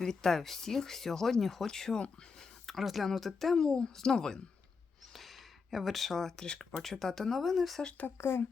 Вітаю всіх! Сьогодні хочу розглянути тему з новин. Я вирішила трішки почитати новини все ж таки.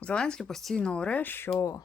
Зеленський постійно оре, що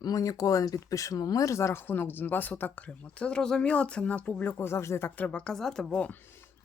ми ніколи не підпишемо мир за рахунок Донбасу та Криму. Це зрозуміло, це на публіку завжди так треба казати, бо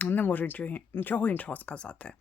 не можу нічого, іншого сказати.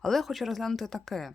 Але я хочу розглянути таке.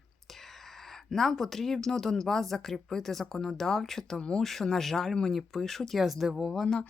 Нам потрібно Донбас закріпити законодавчо, тому що, на жаль, мені пишуть, я здивована.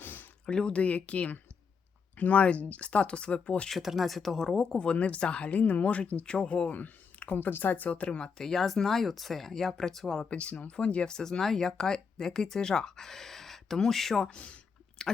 Люди, які мають статус ВПО з 2014 року, вони взагалі не можуть нічого компенсації отримати. Я знаю це. Я працювала в пенсійному фонді, я все знаю, яка, який це жах. Тому що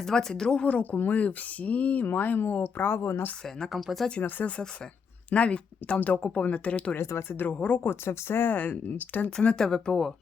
з 22-го року ми всі маємо право на все, на компенсації, на все, все, все. Навіть там, де окупована територія з 22-го року, це все це, це не те ВПО.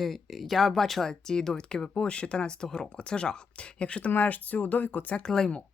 Е, Я бачила ті довідки ВПО з 14-го року. Це жах. Якщо ти маєш цю довідку, це клеймо.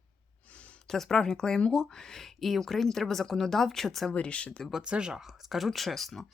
Це справжнє клеймо, і Україні треба законодавчо це вирішити, бо це жах. Скажу чесно.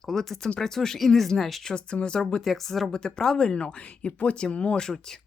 Коли ти з цим працюєш і не знаєш, що з цим зробити, як це зробити правильно, і потім можуть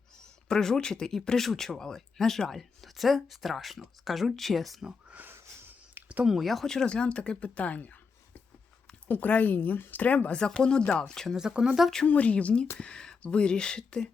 прижучити і прижучували. На жаль, це страшно, скажу чесно. Тому я хочу розглянути таке питання. Україні треба законодавчо, на законодавчому рівні вирішити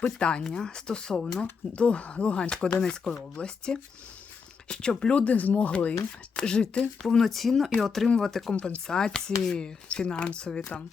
питання стосовно до Луганської Донецької області, щоб люди змогли жити повноцінно і отримувати компенсації фінансові там,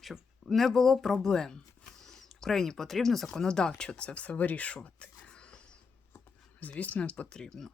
щоб не було проблем. Україні потрібно законодавчо це все вирішувати. Звісно, потрібно.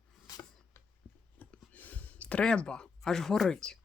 Треба аж горить.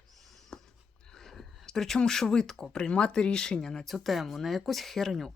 Причому швидко приймати рішення на цю тему, на якусь херню.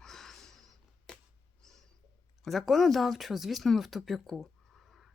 Законодавчо, звісно, ми в тупіку.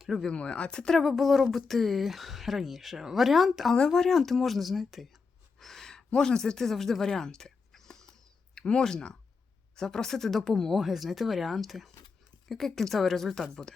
Любі мої, а це треба було робити раніше. Варіант, але варіанти можна знайти. Можна знайти завжди варіанти. Можна запросити допомоги, знайти варіанти. Який кінцевий результат буде?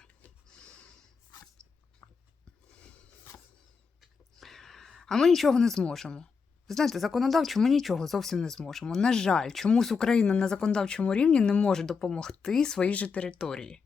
А ми нічого не зможемо. Знаєте, законодавчо ми нічого зовсім не зможемо. На жаль, чомусь Україна на законодавчому рівні не може допомогти своїй же території.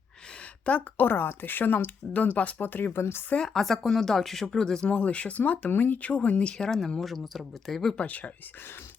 Так, орати, що нам Донбас потрібен все, а законодавчо, щоб люди змогли щось мати, ми нічого ніхера не можемо зробити. І вибачаюсь.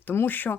Тому що,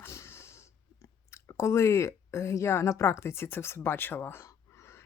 коли е, я на практиці це все бачила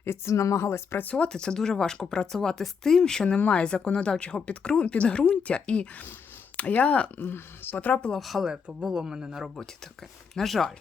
і це намагалась працювати, це дуже важко працювати з тим, що немає законодавчого підґрунтя і. Я потрапила в халепу, було в мене на роботі таке. На жаль.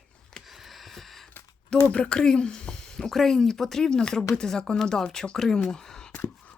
Добре, Крим. Україні потрібно зробити законодавчо Криму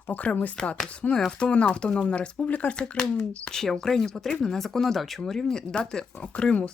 окремий статус. Ну, і вона автономна республіка, це Крим. Чи Україні потрібно на законодавчому рівні дати Криму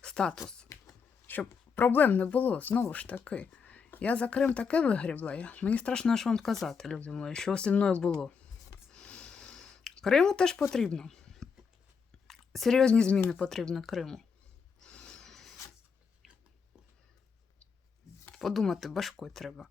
статус. Щоб проблем не було, знову ж таки. Я за Крим таке вигрібла. Мені страшно аж вам сказати, люди мої, що зі мною було. Криму теж потрібно. Серйозні зміни потрібно Криму. Подумати башкою треба.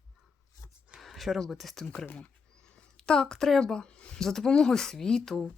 Що робити з тим Кримом? Так, треба. За допомогою світу.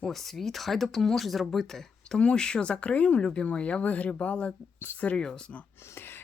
Ось світ, хай допоможе зробити. Тому що за Крим, любі мої, я вигрібала серйозно.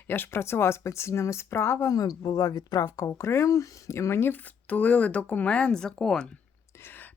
Я ж працювала з пенсійними справами, була відправка у Крим, і мені втулили документ, закон.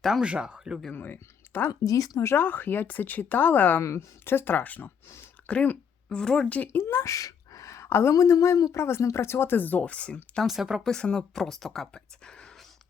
Там жах, любі мої. Там дійсно жах, я це читала, це страшно. Крим вроді і наш, але ми не маємо права з ним працювати зовсім. Там все прописано просто капець.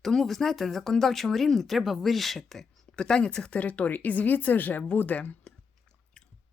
Тому, ви знаєте, на законодавчому рівні треба вирішити питання цих територій. І звідси вже буде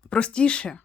простіше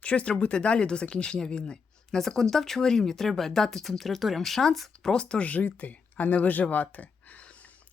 щось робити далі до закінчення війни. На законодавчому рівні треба дати цим територіям шанс просто жити, а не виживати.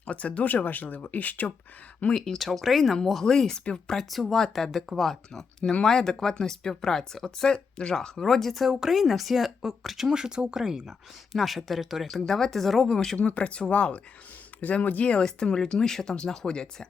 Оце дуже важливо. І щоб ми, інша Україна, могли співпрацювати адекватно. Немає адекватної співпраці. Оце жах. Вроді це Україна, всі е, кричимо, що це Україна, наша територія. Так давайте зробимо, щоб ми працювали, взаємодіяли з тими людьми, що там знаходяться.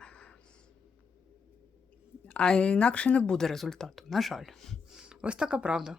А інакше не буде результату, на жаль. Ось така правда.